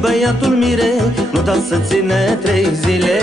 băiatul mire Nu da să ține trei zile.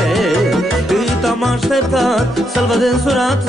Cât am așteptat Să-l văd însurat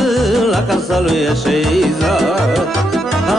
La casa lui așezat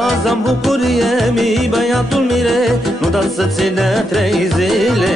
Azi am bucurie Mi băiatul mire Nu da să ține trei zile.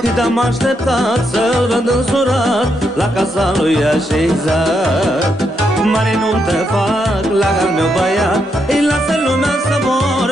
Cât am așteptat Să-l văd însurat La casa lui așezat Mare nuntă fac La al meu băiat Îi lasă lumea să vorbească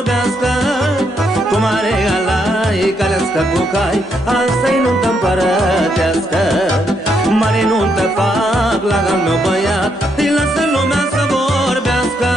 Calească cu cai Asta-i nuntă împărătească Mare nuntă fac La al meu băiat Îi lasă lumea să vorbească.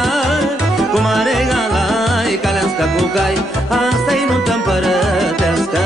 Cu mare alai Calească cu cai Asta-i nuntă împărătească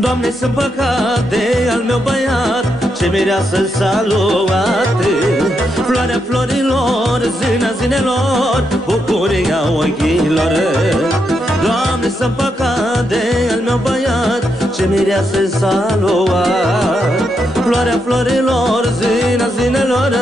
Doamne, sunt păcat de al meu băiat Ce mireasă s-a luat Floarea florilor, zâna zinelor Bucuria ochilor. Doamne, sunt păcat de al meu băiat Ce mireasă s-a luat Floarea florilor, zâna zinelor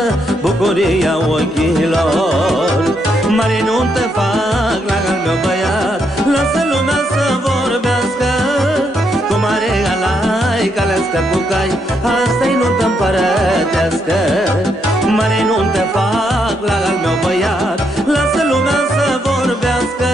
Bucuria ochilor. Mare nuntă calească cu cai Asta-i nuntă împărătească Mare nuntă fac la al meu băiat Lasă lumea să vorbească.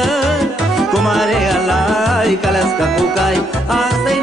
Cu mare alai, calească cu cai Asta-i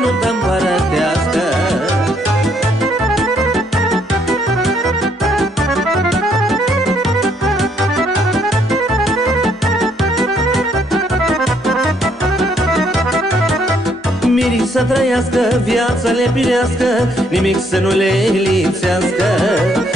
Mirii să trăiască, viața le pirească Nimic să nu le lipsească.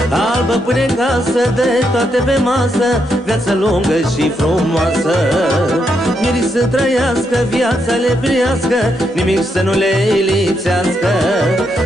Albă până în casă, de toate pe masă Viața lungă și frumoasă. Mirii să trăiască, viața le pirească Nimic să nu le lipsească.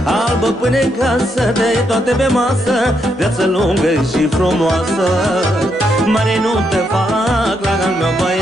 Albă până în casă, de toate pe masă Viața lungă și frumoasă. Mare nu te fac la al meu băiat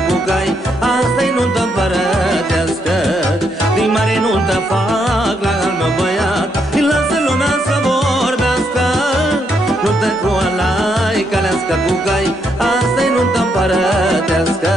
calească cu cai Asta-i nu-ntă împărătească. Din mare nu-ntă fac la al meu băiat Îi lasă lumea să vorbească. Nu te cu alai, calească cu cai Asta-i nu-ntă împărătească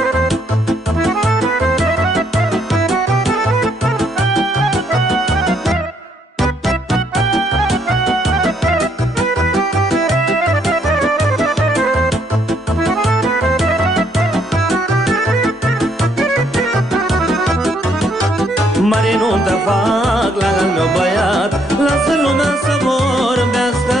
Mare nuntă fac la al meu băiat. Lasă lumea să vorbească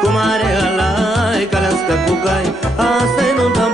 Cu mare alai, calească cu cai Asta-i nuntă